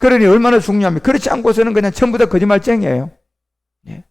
그러니 얼마나 중요하면 그렇지 않고서는 그냥 전부 다 거짓말쟁이에요. 예.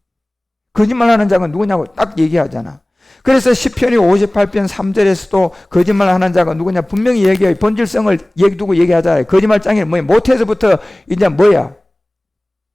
거짓말하는 자가 누구냐고 딱 얘기하잖아. 그래서 시편이 58편 3절에서도 거짓말하는 자가 누구냐 분명히 얘기해 본질성을 얘기 두고 얘기하잖아요. 거짓말쟁이는 뭐야? 모태에서부터 이제 뭐야?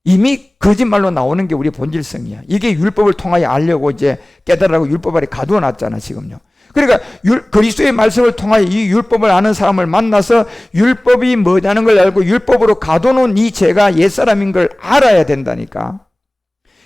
이미 거짓말로 나오는 게 우리 본질성이야. 이게 율법을 통하여 알려고 이제 깨달으라고 율법 아래 가두어 놨잖아, 지금요. 그러니까 율, 그리스도의 말씀을 통하여 이 율법을 아는 사람을 만나서 율법이 뭐냐는 걸 알고 율법으로 가둬놓은 이 죄가 옛사람인 걸 알아야 된다니까.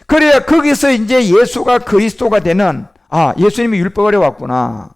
그래야 거기서 이제 예수가 그리스도가 되는 아, 예수님이 율법 아래 왔구나.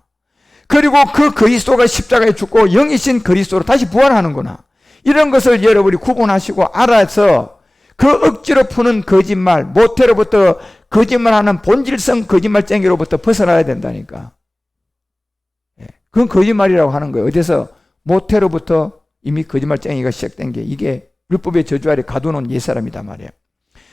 그리고 그 그리스도가 십자가에 죽고 영이신 그리스도로 다시 부활하는구나. 이런 것을 여러분이 구분하시고 알아서 그 억지로 푸는 거짓말, 모태로부터 거짓말하는 본질성 거짓말쟁이로부터 벗어나야 된다니까. 예, 그건 거짓말이라고 하는 거예요. 어디서 모태로부터 이미 거짓말쟁이가 시작된 게 이게 율법의 저주 아래 가두놓은 옛사람이다 말이에요.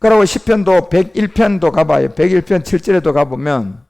그리고 10편도 101편도 가봐요. 101편 7절에도 가보면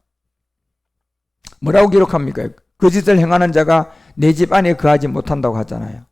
뭐라고 기록합니까? 거짓을 행하는 자가 내 집 안에 거하지 못한다고 하잖아요.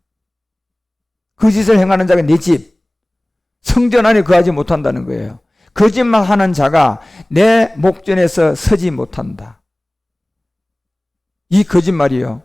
거짓을 행하는 자가 내 집, 성전 안에 거하지 못한다는 거예요. 거짓말 하는 자가 내 목전에서 서지 못한다. 이 거짓말이요.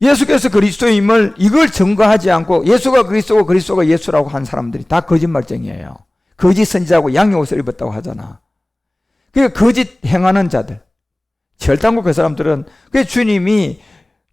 예수께서 그리스도임을 이걸 증거하지 않고 예수가 그리스도고 그리스도가 예수라고 한 사람들이 다 거짓말쟁이에요. 거짓 선지자고 양의 옷을 입었다고 하잖아. 그 거짓 행하는 자들. 절단고 그 사람들은 그 주님이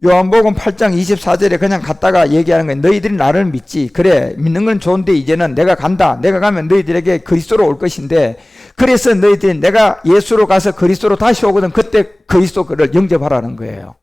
요한복음 8장 24절에 그냥 갔다가 얘기하는 거예요. 너희들이 나를 믿지. 그래. 믿는 건 좋은데 이제는 내가 간다. 내가 가면 너희들에게 그리스도로 올 것인데 그래서 너희들이 내가 예수로 가서 그리스도로 다시 오거든. 그때 그리스도를 영접하라는 거예요.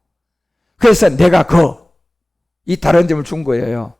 그래서 내가 그, 이 다른 점을 준 거예요.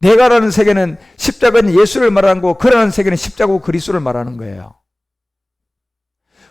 내가라는 세계는 십자가는 예수를 말하는 거고 그라는 세계는 십자가고 그리스도를 말하는 거예요.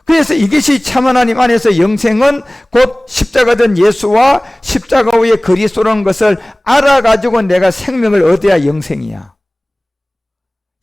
그래서 이것이 참 하나님 안에서 영생은 곧 십자가된 예수와 십자가 후에 그리스도라는 것을 알아가지고 내가 생명을 얻어야 영생이야.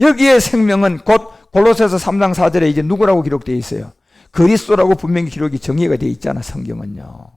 여기에 생명은 곧 골로새서 3장 4절에 이제 누구라고 기록되어 있어요. 그리스도라고 분명히 기록이 정의가 되어 있잖아 성경은요.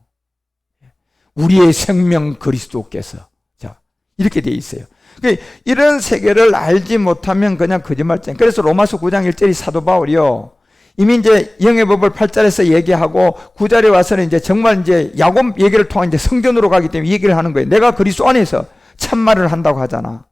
우리의 생명 그리스도께서 자 이렇게 되어 있어요. 그러니까 이런 세계를 알지 못하면 그냥 거짓말쟁이. 그래서 로마서 9장 1절이 사도 바울이요. 이미 이제 영의 법을 8절에서 얘기하고 9절에 와서는 이제 정말 이제 야곱 얘기를 통한 이제 성전으로 가기 때문에 얘기를 하는 거예요. 내가 그리스도 안에서 참말을 한다고 하잖아.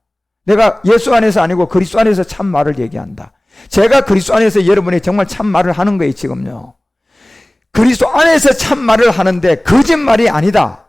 내가 예수 안에서 아니고 그리스도 안에서 참말을 얘기한다. 제가 그리스도 안에서 여러분이 정말 참말을 하는 거예요, 지금요. 그리스도 안에서 참말을 하는데 거짓말이 아니다.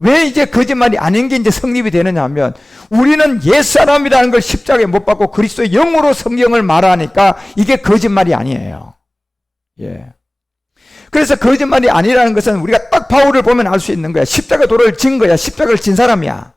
왜 이제 거짓말이 아닌 게 이제 성립이 되느냐 하면 우리는 옛사람이라는 걸 십자가에 못 받고 그리스도의 영으로 성경을 말하니까 이게 거짓말이 아니에요. 예. 그래서 거짓말이 아니라는 것은 우리가 딱 바울을 보면 알 수 있는 거야. 십자가 도를 진 거야. 십자가를 진 사람이야.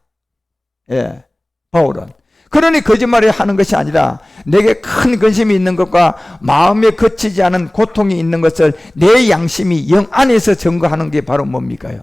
예. 바울은. 그러니 거짓말을 하는 것이 아니라 내게 큰 근심이 있는 것과 마음에 거치지 않은 고통이 있는 것을 내 양심이 영 안에서 증거하는 게 바로 뭡니까요?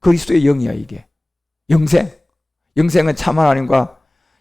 그리스도의 영이야 이게. 영생. 영생은 참 하나님과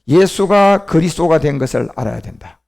예수가 그리스도가 된 것을 알아야 된다.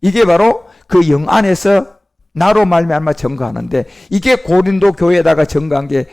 이게 바로 그 영 안에서 나로 말미암아 증거하는데 이게 고린도 교회에다가 증거한 게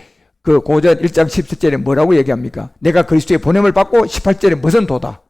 그 고전 1장 17절에 뭐라고 얘기합니까? 내가 그리스도의 보냄을 받고 18절에 무슨 도다?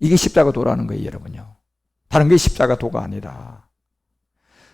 이게 십자가 도라는 거예요, 여러분요. 다른 게 십자가 도가 아니라.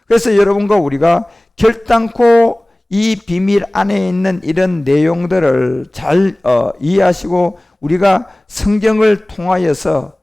그래서 여러분과 우리가 결단코 이 비밀 안에 있는 이런 내용들을 잘 어, 이해하시고 우리가 성경을 통하여서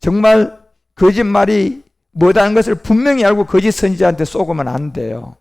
정말 거짓말이 뭐다는 것을 분명히 알고 거짓 선지자한테 쏘으면 안 돼요.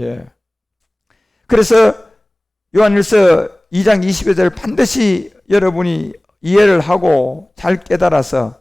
예. 그래서 요한일서 2장 20절 반드시 여러분이 이해를 하고 잘 깨달아서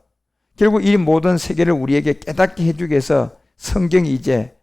결국 이 모든 세계를 우리에게 깨닫게 해주기 위해서 성경이 이제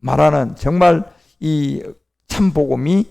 말하는 정말 이 참복음이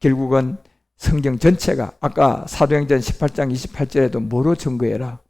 결국은 성경 전체가 아까 사도행전 18장 28절에도 뭐로 증거해라?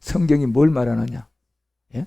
성경이 뭘 말하느냐? 예?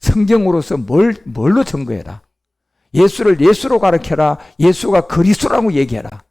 성경으로서 뭘, 뭘로 증거해라? 예수를 예수로 가르쳐라. 예수가 그리스도라고 얘기해라.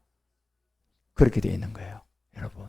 그렇게 되어 있는 거예요. 여러분.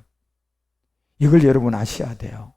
이걸 여러분 아셔야 돼요.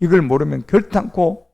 이걸 모르면 결단코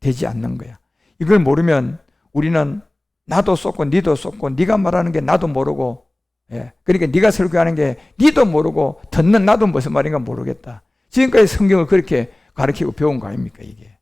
되지 않는 거야. 이걸 모르면 우리는 나도 쏟고 니도 쏟고 네가 말하는 게 나도 모르고 예. 그러니까 네가 설교하는 게 니도 모르고 듣는 나도 무슨 말인가 모르겠다. 지금까지 성경을 그렇게 가르치고 배운 거 아닙니까, 이게?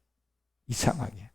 이상하게.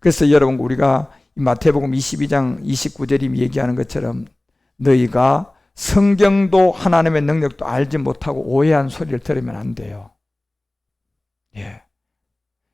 그래서 여러분, 우리가 마태복음 22장 29절이 얘기하는 것처럼 너희가 성경도 하나님의 능력도 알지 못하고 오해한 소리를 들으면 안 돼요. 예.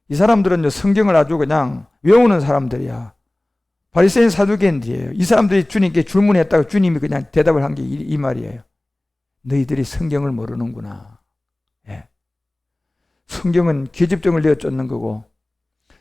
이 사람들은 성경을 아주 그냥 외우는 사람들이야. 바리새인 사두개인들이에요. 이 사람들이 주님께 질문했다가 주님이 그냥 대답을 한 게 이 말이에요. 너희들이 성경을 모르는구나. 예. 성경은 계집종을 내어 쫓는 거고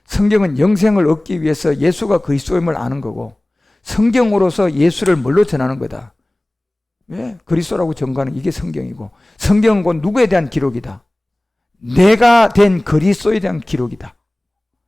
성경은 영생을 얻기 위해서 예수가 그리스도임을 아는 거고 성경으로서 예수를 뭘로 전하는 거다. 예, 그리스도라고 전가는 이게 성경이고 성경은 곧 누구에 대한 기록이다. 내가 된 그리스도에 대한 기록이다.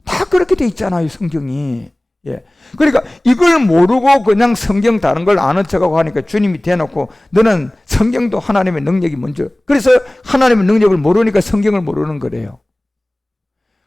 다 그렇게 돼 있잖아요, 성경이. 예. 그러니까 이걸 모르고 그냥 성경 다른 걸 아는 척하고 하니까 주님이 대놓고 너는 성경도 하나님의 능력이 먼저. 그래서 하나님의 능력을 모르니까 성경을 모르는 거래요.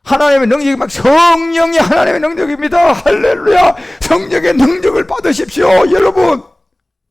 하나님의 능력이 막 성령이 하나님의 능력입니다. 할렐루야. 성령의 능력을 받으십시오. 여러분.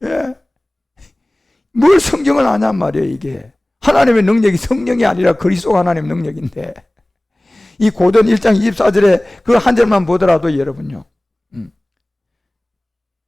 예. 뭘 성경을 아냔 말이에요, 이게. 하나님의 능력이 성령이 아니라 그리스도 하나님의 능력인데. 이 고전 1장 24절에 그 한 절만 보더라도 여러분요. 음.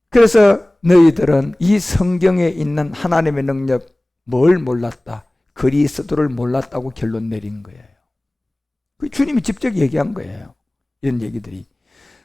그래서 너희들은 이 성경에 있는 하나님의 능력 뭘 몰랐다? 그리스도를 몰랐다고 결론 내린 거예요. 그 주님이 직접 얘기한 거예요. 이런 얘기들이.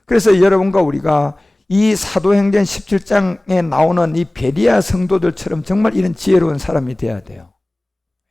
그래서 여러분과 우리가 이 사도행전 17장에 나오는 이 베리아 성도들처럼 정말 이런 지혜로운 사람이 돼야 돼요.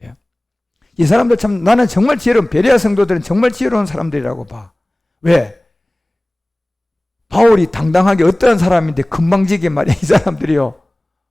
예. 이 사람들 참 나는 정말 지혜로운 베리아 성도들은 정말 지혜로운 사람들이라고 봐. 왜? 바울이 당당하게 어떠한 사람인데 금방지게 말이야 이 사람들이요.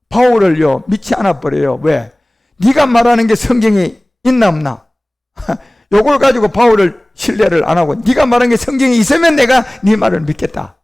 바울을요 믿지 않아 버려요. 왜? 네가 말하는 게 성경에 있나 없나? 요걸 가지고 바울을 신뢰를 안 하고 네가 말한 게 성경에 있으면 내가 네 말을 믿겠다.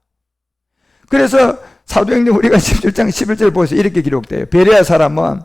그래서 사도행전 우리가 17장 11절 보세요. 이렇게 기록돼요. 베레아 사람은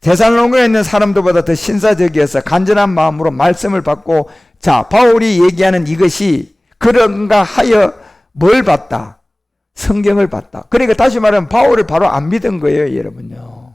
대살로니에 있는 사람들보다 더 신사적이어서 간절한 마음으로 말씀을 받고 자 바울이 얘기하는 이것이 그런가 하여 뭘 봤다? 성경을 봤다. 그러니까 다시 말하면 바울을 바로 안 믿은 거예요, 여러분요.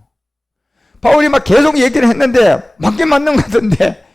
바울이 막 계속 얘기를 했는데 맞긴 맞는 것 같은데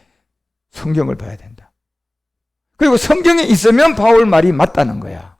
성경을 봐야 된다. 그리고 성경에 있으면 바울 말이 맞다는 거야.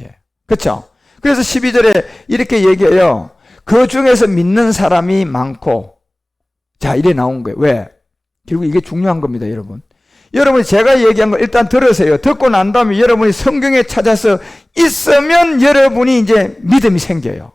예. 그렇죠? 그래서 12절에 이렇게 얘기해요. 그 중에서 믿는 사람이 많고, 자, 이래 나온 거예요. 왜? 결국 이게 중요한 겁니다, 여러분. 여러분이 제가 얘기한 거 일단 들으세요. 듣고 난 다음에 여러분이 성경에 찾아서 있으면 여러분이 이제 믿음이 생겨요.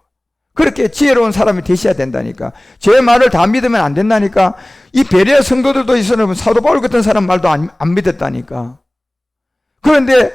그렇게 지혜로운 사람이 되셔야 된다니까. 제 말을 다 믿으면 안 된다니까. 이 베레아 성도들도 있어는 사도 바울 같은 사람 말도 안, 안 믿었다니까. 그런데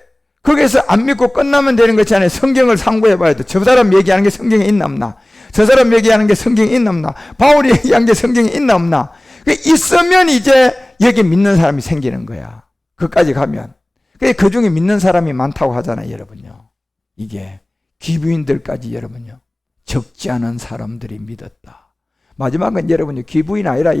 거기서 안 믿고 끝나면 되는 것이 아니라 성경을 상고해 봐야 돼. 저 사람 얘기하는 게 성경에 있나 없나? 저 사람 얘기하는 게 성경에 있나 없나? 바울이 얘기한 게 성경에 있나 없나? 있으면 이제 여기 믿는 사람이 생기는 거야. 그까지 가면. 그 중에 믿는 사람이 많다고 하잖아요, 여러분요. 이게 기부인들까지 여러분요. 적지 않은 사람들이 믿었다. 마지막은 여러분요. 기부인 아니라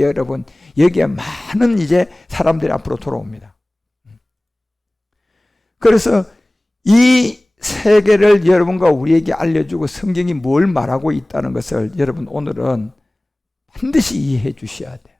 여러분 여기에 많은 이제 사람들이 앞으로 돌아옵니다. 그래서 이 세계를 여러분과 우리에게 알려주고 성경이 뭘 말하고 있다는 것을 여러분 오늘은 반드시 이해해 주셔야 돼요.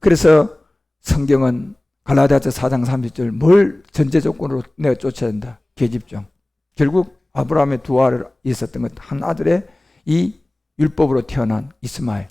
그래서 성경은 갈라디아서 4장 30절 뭘 전제 조건으로 내가 쫓아야 된다. 계집종. 결국 아브라함의 두 아들 있었던 것 한 아들의 이 율법으로 태어난 이스마엘.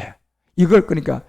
예. 이걸 그러니까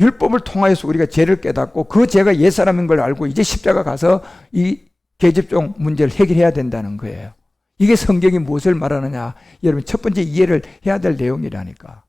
율법을 통하여서 우리가 죄를 깨닫고 그 죄가 옛사람인 걸 알고 이제 십자가 가서 이 계집종 문제를 해결해야 된다는 거예요. 이게 성경이 무엇을 말하느냐. 여러분 첫 번째 이해를 해야 될 내용이라니까.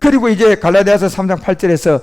예. 그리고 이제 갈라디아서 3장 8절에서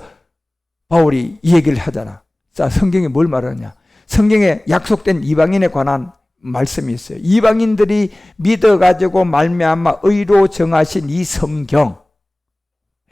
바울이 이 얘기를 하잖아. 자, 성경이 뭘 말하느냐. 성경에 약속된 이방인에 관한 말씀이 있어요. 이방인들이 믿어 가지고 말미암아 의로 정하신 이 성경,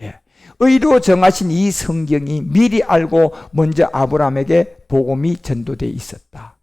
예. 의로 정하신 이 성경이 미리 알고 먼저 아브라함에게 복음이 전도되어 있었다.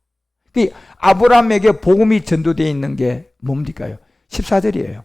그 아브라함에게 복음이 전도되어 있는 게 뭡니까요? 14절이에요.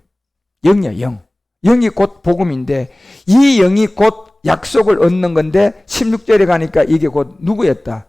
영이야, 영. 영이 곧 복음인데 이 영이 곧 약속을 얻는 건데 16절에 가니까 이게 곧 누구였다?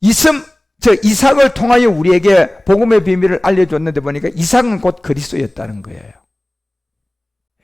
이슴 저 이삭을 통하여 우리에게 복음의 비밀을 알려줬는데 보니까 이삭은 곧 그리스도였다는 거예요.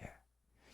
예.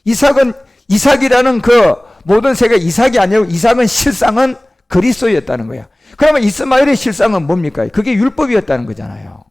이삭은 이삭이라는 그 모든 세가 이삭이 아니고 이삭은 실상은 그리스도였다는 거야. 그러면 이스마엘의 실상은 뭡니까? 그게 율법이었다는 거잖아요.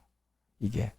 이게.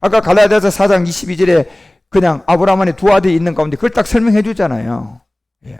아까 갈라디아서 4장 22절에 그냥 아브라함 안에 두 아들이 있는 가운데 그걸 딱 설명해 주잖아요. 예.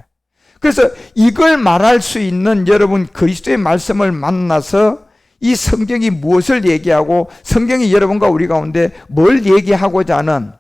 그래서 이걸 말할 수 있는 여러분 그리스도의 말씀을 만나서 이 성경이 무엇을 얘기하고 성경이 여러분과 우리 가운데 뭘 얘기하고자 하는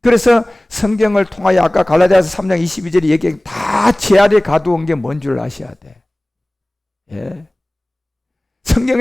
그래서 성경을 통하여 아까 갈라디아서 3장 22절에 얘기한 다 제 아래 가두은 게 뭔 줄 아셔야 돼. 예.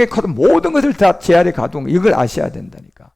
코드 모든 것을 다 제 아래 가두은 거 이걸 아셔야 된다니까.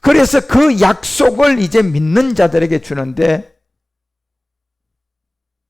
그래서 그 약속을 이제 믿는 자들에게 주는데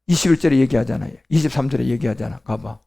21절에 얘기하잖아요. 23절에 얘기하잖아. 가봐.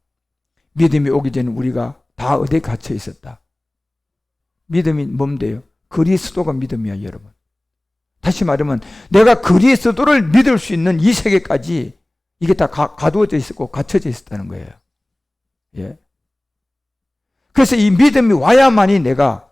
믿음이 오기 전에 우리가 다 어디에 갇혀 있었다. 믿음이 뭔데요? 그리스도가 믿음이야, 여러분. 다시 말하면 내가 그리스도를 믿을 수 있는 이 세계까지 이게 다 가, 가두어져 있었고 갇혀져 있었다는 거예요. 예. 그래서 이 믿음이 와야만이 내가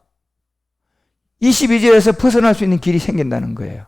22절에서 벗어날 수 있는 길이 생긴다는 거예요.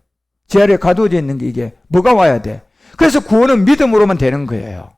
제 아래 가두어져 있는 게 이게 뭐가 와야 돼? 그래서 구원은 믿음으로만 되는 거예요.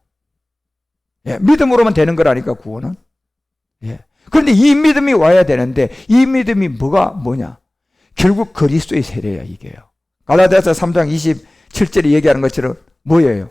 예, 믿음으로만 되는 거라니까 구원은. 예. 그런데 이 믿음이 와야 되는데 이 믿음이 뭐가 뭐냐? 결국 그리스도의 세례야 이게요. 갈라디아서 3장 27절에 얘기하는 것처럼 뭐예요?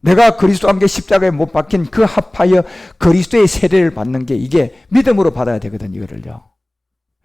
내가 그리스도와 함께 십자가에 못 박힌 그 합하여 그리스도의 세례를 받는 게 이게 믿음으로 받아야 되거든 이거를요.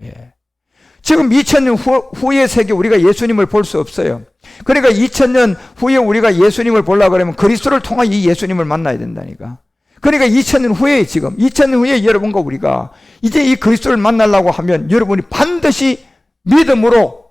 예. 지금 2000년 후, 후의 세계 우리가 예수님을 볼 수 없어요. 그러니까 2000년 후에 우리가 예수님을 보려 그러면 그리스도를 통해 이 예수님을 만나야 된다니까. 그러니까 2000년 후에 지금 2000년 후에 여러분과 우리가 이제 이 그리스도를 만나려고 하면 여러분이 반드시 믿음으로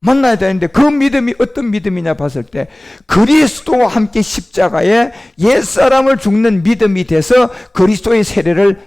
만나야 되는데 그 믿음이 어떤 믿음이냐 봤을 때 그리스도와 함께 십자가에 옛사람을 죽는 믿음이 돼서 그리스도의 세례를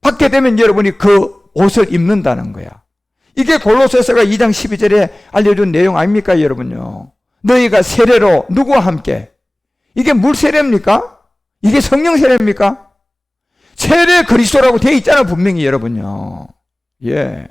받게 되면 여러분이 그 옷을 입는다는 거야. 이게 골로새서가 2장 12절에 알려준 내용 아닙니까 여러분요. 너희가 세례로 누구와 함께 이게 물 세례입니까? 이게 성령 세례입니까? 세례 그리스도라고 되어 있잖아 분명히 여러분요. 예.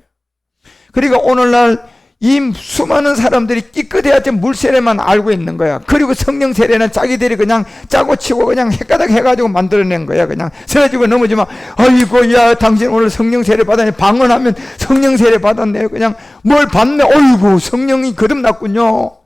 그리고 오늘날 이 수많은 사람들이 끼끗해야지 물 세례만 알고 있는 거야. 그리고 성령 세례는 자기들이 그냥 짜고 치고 그냥 헷가닥 해가지고 만들어낸 거야. 그냥 쓰러지고 넘어지면, 아이고, 야, 당신 오늘 성령 세례 받았네. 방언하면 성령 세례 받았네. 그냥 뭘 받네. 어이구, 성령이 거듭났군요.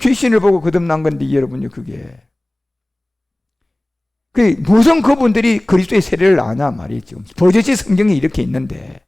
귀신을 보고 거듭난 건데, 여러분요, 그게. 그, 무슨 그분들이 그리스도의 세례를 아냐 말이에요, 지금. 버젓이 성경에 이렇게 있는데.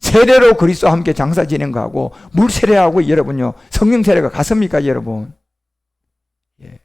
세례로 그리스도와 함께 장사 지낸 거하고 물 세례하고 여러분요 성령 세례가 같습니까 여러분? 예.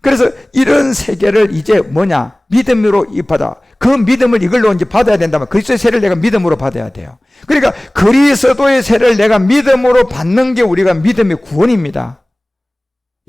그래서 이런 세계를 이제 뭐냐 믿음으로 받아 그 믿음을 이걸로 이제 받아야 된다면 그리스도의 세례를 내가 믿음으로 받아야 돼요. 그러니까 그리스도의 세례를 내가 믿음으로 받는 게 우리가 믿음의 구원입니다.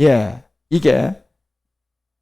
예, 이게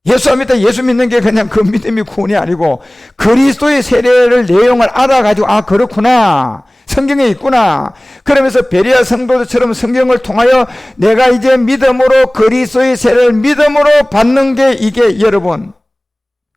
예수 믿다 예수 믿는 게 그냥 그 믿음이 구원이 아니고 그리스도의 세례를 내용을 알아가지고 아 그렇구나. 성경에 있구나. 그러면서 베리아 성도들처럼 성경을 통하여 내가 이제 믿음으로 그리스도의 세례를 믿음으로 받는 게 이게 여러분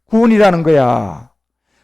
구원이라는 거야.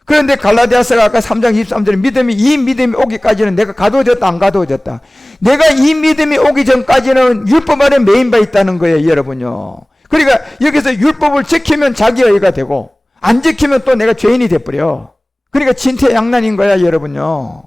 그런데 갈라디아서가 아까 3장 23절에 믿음이 이 믿음이 오기까지는 내가 가둬졌다 안 가둬졌다. 내가 이 믿음이 오기 전까지는 율법 아래 메인 바 있다는 거예요 여러분요 그러니까 여기서 율법을 지키면 자기 의가 되고 안 지키면 또 내가 죄인이 돼버려. 그러니까 진퇴양난인 거야 여러분요.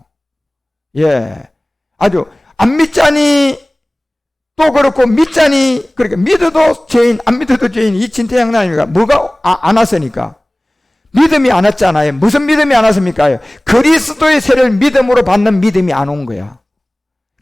예, 아주 안 믿자니 또 그렇고 믿자니 그러니까 믿어도 죄인 안 믿어도 죄인 이 진퇴양난입니까? 뭐가 아, 안 왔으니까 믿음이 안 왔잖아요. 무슨 믿음이 안 왔습니까? 그리스도의 세를 믿음으로 받는 믿음이 안 온 거야.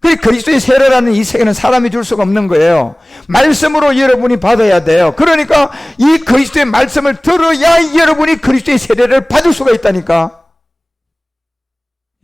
그 그리스도의 세례라는 이 세계는 사람이 줄 수가 없는 거예요. 말씀으로 여러분이 받아야 돼요. 그러니까 이 그리스도의 말씀을 들어야 여러분이 그리스도의 세례를 받을 수가 있다니까.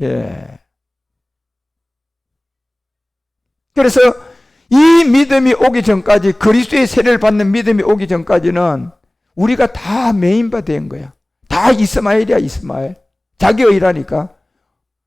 예. 그래서 이 믿음이 오기 전까지 그리스도의 세례를 받는 믿음이 오기 전까지는 우리가 다 메인바 된 거야. 다 이스마엘이야 이스마엘. 자기의라니까.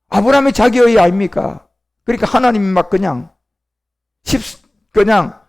아브라함이 자기의 아닙니까? 그러니까 하나님이 막 그냥 10, 그냥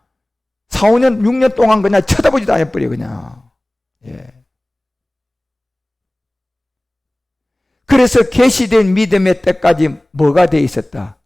4, 5년, 6년 동안 그냥 쳐다보지도 않아버려, 그냥. 예. 그래서 계시된 믿음의 때까지 뭐가 돼 있었다?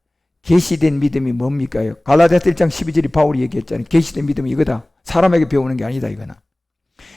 계시된 믿음이 뭡니까? 갈라디아서 1장 12절이 바울이 얘기했잖아요. 계시된 믿음이 이거다. 사람에게 배우는 게 아니다 이거는.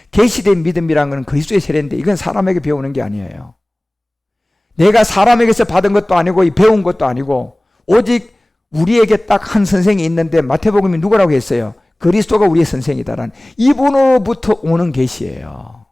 계시된 믿음이라는 것은 그리스도의 세례인데 이건 사람에게 배우는 게 아니에요. 내가 사람에게서 받은 것도 아니고 배운 것도 아니고 오직 우리에게 딱 한 선생이 있는데 마태복음이 누구라고 했어요? 그리스도가 우리의 선생이다라는 이분으로부터 오는 계시예요.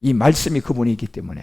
이 말씀이 그분이 있기 때문에.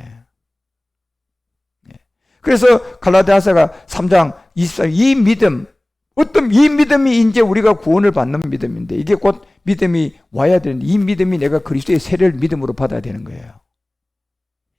예. 그래서 갈라디아서가 3장 24, 이 믿음, 어떤 이 믿음이 이제 우리가 구원을 받는 믿음인데 이게 곧 믿음이 와야 되는데 이 믿음이 내가 그리스도의 세례를 믿음으로 받아야 되는 거예요.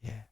예.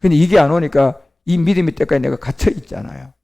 근데 이게 안 오니까 이 믿음이 때까지 내가 갇혀 있잖아요.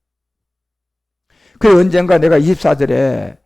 그 언젠가 내가 24절에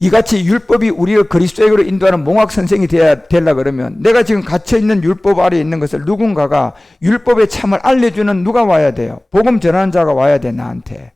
이같이 율법이 우리를 그리스도에게로 인도하는 몽학 선생이 되어야 되려 그러면 내가 지금 갇혀 있는 율법 아래 있는 것을 누군가가 율법의 참을 알려주는 누가 와야 돼요? 복음 전하는 자가 와야 돼 나한테.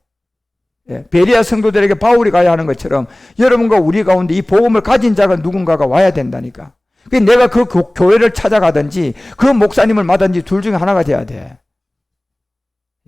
예, 베리아 성도들에게 바울이 가야 하는 것처럼 여러분과 우리 가운데 이 복음을 가진 자가 누군가가 와야 된다니까. 그 내가 그 교, 교회를 찾아가든지 그 목사님을 마든지 둘 중에 하나가 돼야 돼.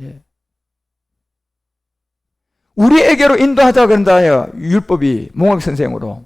예. 우리에게로 인도하자 그런다요 율법이 몽학 선생으로.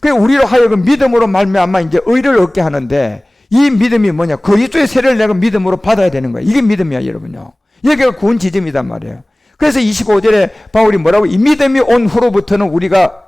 그 우리로 하여금 믿음으로 말미암아 이제 의를 얻게 하는데 이 믿음이 뭐냐? 그리스도의 세례를 내가 믿음으로 받아야 되는 거야. 이게 믿음이야, 여러분요. 여기가 구원 지점이단 말이에요. 그래서 25절에 바울이 뭐라고? 이 믿음이 온 후로부터는 우리가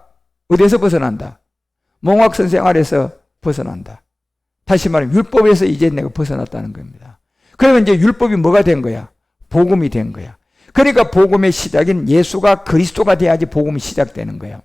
어디에서 벗어난다? 몽학 선생 아래서 벗어난다. 다시 말하면 율법에서 이제 내가 벗어났다는 겁니다. 그러면 이제 율법이 뭐가 된 거야? 복음이 된 거야. 그러니까 복음의 시작인 예수가 그리스도가 돼야지 복음이 시작되는 거예요.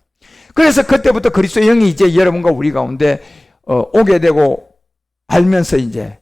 그래서 그때부터 그리스도의 영이 이제 여러분과 우리 가운데 어, 오게 되고 알면서 이제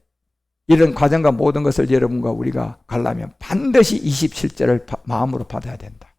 이런 과정과 모든 것을 여러분과 우리가 가려면 반드시 27절을 마음으로 받아야 된다.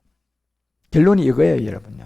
결론이 이거예요, 여러분요.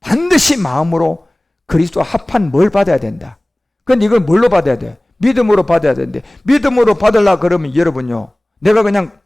반드시 마음으로 그리스도와 합한 뭘 받아야 된다. 근데 이걸 뭘로 받아야 돼? 믿음으로 받아야 되는데 믿음으로 받으려 그러면 여러분요. 내가 그냥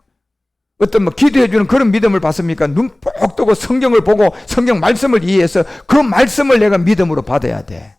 어떤 뭐 기도해 주는 그런 믿음을 받습니까? 눈 뻑 뜨고 성경을 보고 성경 말씀을 이해해서 그 말씀을 내가 믿음으로 받아야 돼.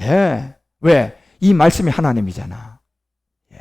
예. 왜? 이 말씀이 하나님이잖아. 예.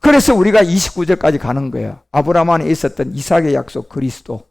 그래서 우리가 29절까지 가는 거예요. 아브라함 안에 있었던 이삭의 약속 그리스도.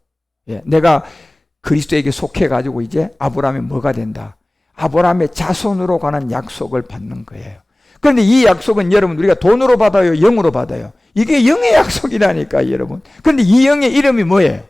예. 내가 그리스도에게 속해 가지고 이제 아브라함이 뭐가 된다? 아브라함의 자손으로 관한 약속을 받는 거예요. 그런데 이 약속은 여러분 우리가 돈으로 받아요, 영으로 받아요. 이게 영의 약속이라니까 여러분. 그런데 이 영의 이름이 뭐예요?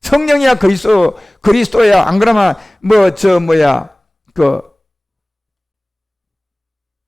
성령이야 그리스도 그리스도야 안 그러면 뭐 저 뭐야 그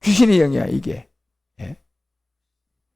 귀신의 영이야 이게. 예?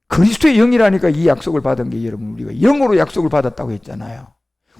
그리스도의 영이라니까 이 약속을 받은 게 여러분 우리가 영으로 약속을 받았다고 했잖아요.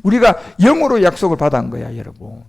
우리가 영으로 약속을 받은 거야 여러분.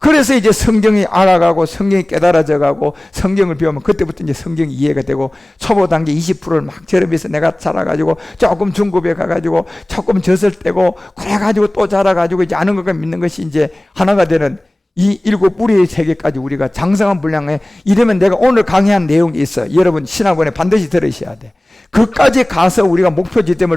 그래서 이제 성경이 알아가고 성경이 깨달아져 가고 성경을 배우면 그때부터 이제 성경이 이해가 되고 초보 단계 20%를 막 jeremiah에서 내가 자라가지고 조금 중급에 가가지고 조금 젖을 떼고 그래가지고 또 자라가지고 이제 아는 것과 믿는 것이 이제 하나가 되는 이 일곱 뿌리의 세계까지 우리가 장성한 분량에 이러면 내가 오늘 강의한 내용이 있어. 여러분 신학원에 반드시 들으셔야 돼. 그까지 가서 우리가 목표 지점을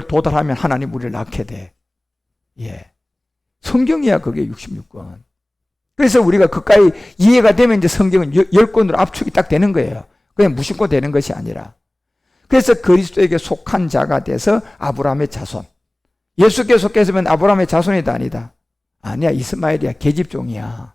도달하면 하나님 우리를 낳게 돼. 예. 성경이야 그게 66권. 그래서 우리가 그까지 이해가 되면 이제 성경은 열 권으로 압축이 딱 되는 거예요. 그냥 무심코 되는 것이 아니라. 그래서 그리스도에게 속한 자가 돼서 아브라함의 자손. 예수께 속했으면 아브라함의 자손이다 아니다. 아니야 이스마엘이야 계집종이야.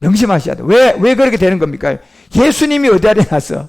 명심하셔야 돼. 왜, 왜 그렇게 되는 겁니까? 예수님이 어디 아래 나서?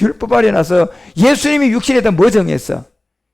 율법 아래 나서 예수님이 육신에다 뭐 정했어?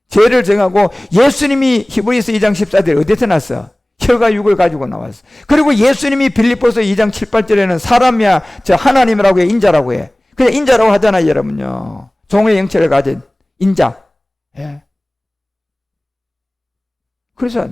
죄를 정하고 예수님이 히브리서 2장 14절 어디서 났어? 혀가 육을 가지고 나왔어. 그리고 예수님이 빌립보서 2장 7, 8절에는 사람이야 저 하나님이라고 해 인자라고 해. 그냥 인자라고 하잖아요 여러분요. 종의 영체를 가진 인자. 예. 그래서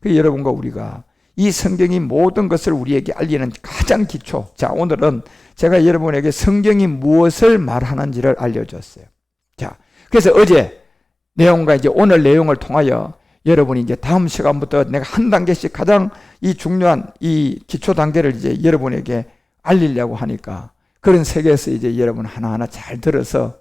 그 여러분과 우리가 이 성경이 모든 것을 우리에게 알리는 가장 기초. 자 오늘은 제가 여러분에게 성경이 무엇을 말하는지를 알려줬어요. 자 그래서 어제 내용과 이제 오늘 내용을 통하여 여러분이 이제 다음 시간부터 내가 한 단계씩 가장 이 중요한 이 기초 단계를 이제 여러분에게 알리려고 하니까 그런 세계에서 이제 여러분 하나하나 잘 들어서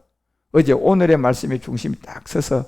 어제 오늘의 말씀의 중심이 딱 서서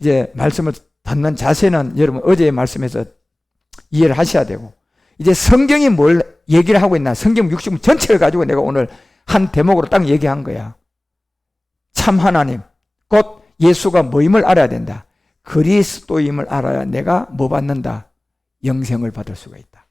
이제 말씀을 듣는 자세는 여러분 어제의 말씀에서 이해를 하셔야 되고 이제 성경이 뭘 얘기를 하고 있나 성경 60문 전체를 가지고 내가 오늘 한 대목으로 딱 얘기한 거야. 참 하나님 곧 예수가 뭐임을 알아야 된다. 그리스도임을 알아야 내가 뭐 받는다? 영생을 받을 수가 있다.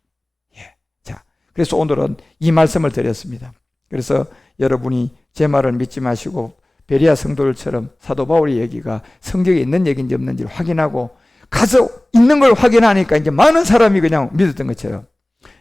예. 자, 그래서 오늘은 이 말씀을 드렸습니다. 그래서 여러분이 제 말을 믿지 마시고 베리아 성도들처럼 사도 바울의 얘기가 성경에 있는 얘기인지 없는지를 확인하고 가서 있는 걸 확인하니까 이제 많은 사람이 그냥 믿었던 것처럼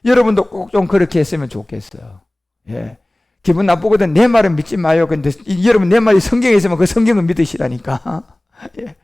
여러분도 꼭 좀 그렇게 했으면 좋겠어요. 예. 기분 나쁘거든 내 말은 믿지 마요. 근데 이- 여러분 내 말이 성경에 있으면 그 성경은 믿으시라니까. 예.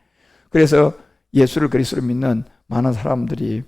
그래서 예수를 그리스도로 믿는 많은 사람들이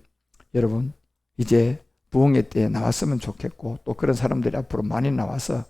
여러분 이제 부흥회 때 나왔으면 좋겠고 또 그런 사람들이 앞으로 많이 나와서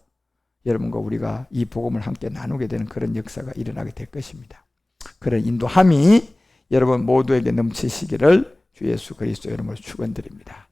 여러분과 우리가 이 복음을 함께 나누게 되는 그런 역사가 일어나게 될 것입니다. 그런 인도함이 여러분 모두에게 넘치시기를 주 예수 그리스도 이름으로 축원드립니다.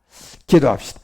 기도합시다.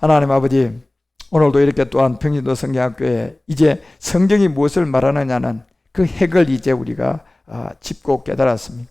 하나님 아버지 오늘도 이렇게 또한 평진도 성경학교에 이제 성경이 무엇을 말하느냐는 그 핵을 이제 우리가 아, 짚고 깨달았습니다.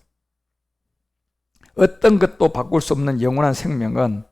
어떤 것도 바꿀 수 없는 영원한 생명은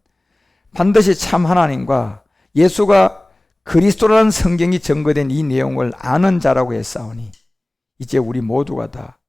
반드시 참 하나님과 예수가 그리스도라는 성경이 증거된 이 내용을 아는 자라고 했사오니 이제 우리 모두가 다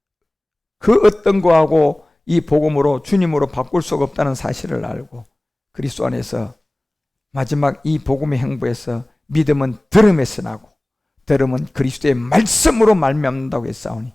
그 어떤 거하고 이 복음으로 주님으로 바꿀 수가 없다는 사실을 알고 그리스도 안에서 마지막 이 복음의 행보에서 믿음은 들음에서 나고 들음은 그리스도의 말씀으로 말미암는다고 했사오니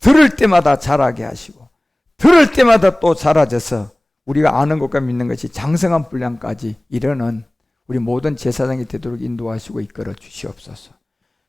들을 때마다 자라게 하시고 들을 때마다 또 자라져서 우리가 아는 것과 믿는 것이 장성한 분량까지 이르는 우리 모든 제사장이 되도록 인도하시고 이끌어 주시옵소서.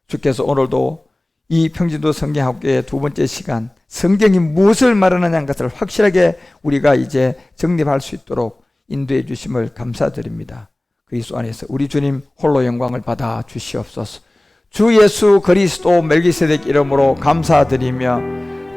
주께서 오늘도 이 평진도 성경학교의 두 번째 시간 성경이 무엇을 말하느냐는 것을 확실하게 우리가 이제 정립할 수 있도록 인도해 주심을 감사드립니다. 그리스도 안에서 우리 주님 홀로 영광을 받아 주시옵소서. 주 예수 그리스도 멜기세덱 이름으로 감사드리며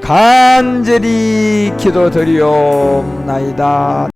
간절히 기도드리옵나이다.